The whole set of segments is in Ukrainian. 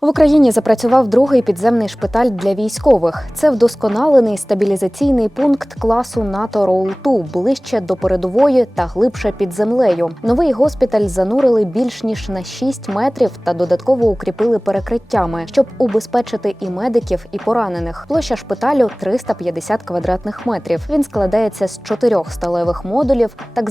В Україні запрацював другий підземний шпиталь для військових. Це вдосконалений стабілізаційний пункт класу НАТО Роул-2, ближче до передової та глибше під землею. Новий госпіталь занурили більш ніж на 6 метрів та додатково укріпили перекриттями, щоб убезпечити і медиків, і поранених. Площа шпиталю 350 квадратних метрів. Він складається з чотирьох сталевих модулів, так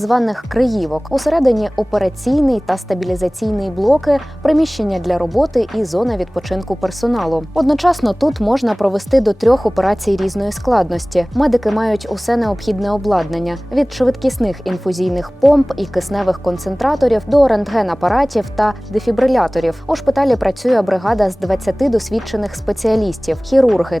званих криївок. Усередині операційний та стабілізаційний блоки, приміщення для роботи і зона відпочинку персоналу. Одночасно тут можна провести до трьох операцій різної складності. Медики мають усе необхідне обладнання від швидкісних інфузійних помп і кисневих концентраторів до рентген-апаратів та дефібриляторів. У шпиталі працює бригада з 20 досвідчених спеціалістів: хірурги,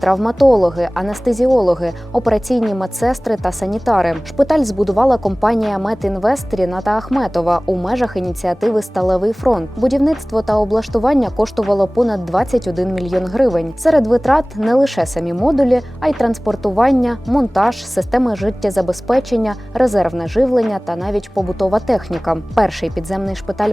травматологи, анестезіологи, операційні медсестри та санітари. Шпиталь збудувала компанія Метінвест Ріната Ахметова у межах ініціативи Сталевий фронт. Будівництво та облаштування коштувало понад 21 мільйон гривень. Серед витрат не лише самі модулі, а й транспортування, монтаж, системи життєзабезпечення, резервне живлення та навіть побутова техніка. Перший підземний шпиталь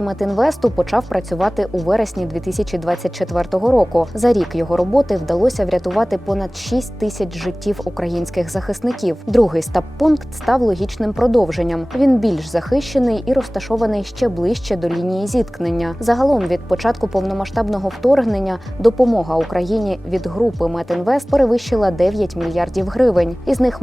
Метінвесту почав працювати у вересні 2024 року. За рік його роботи вдалося врятувати понад 6 тисяч життів українських захисників. Другий стаб-пункт став логічним продовженням. Він більш захищений і розташований ще ближче до лінії зіткнення. Загалом від початку повномасштабного вторгнення допомога Україні від групи Метінвест перевищила 9 мільярдів гривень. Із них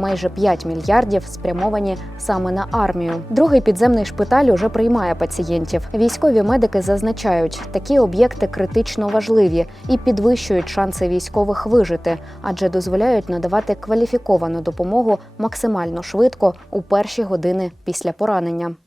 майже 5 мільярдів спрямовані саме на армію. Другий підземний шпиталь уже приймає пацієнтів. Військові медики зазначають, такі об'єкти критично важливі і підвищують шанси військових вижити, адже дозволяють надавати кваліфіковану допомогу максимально швидко у перші години після поранення.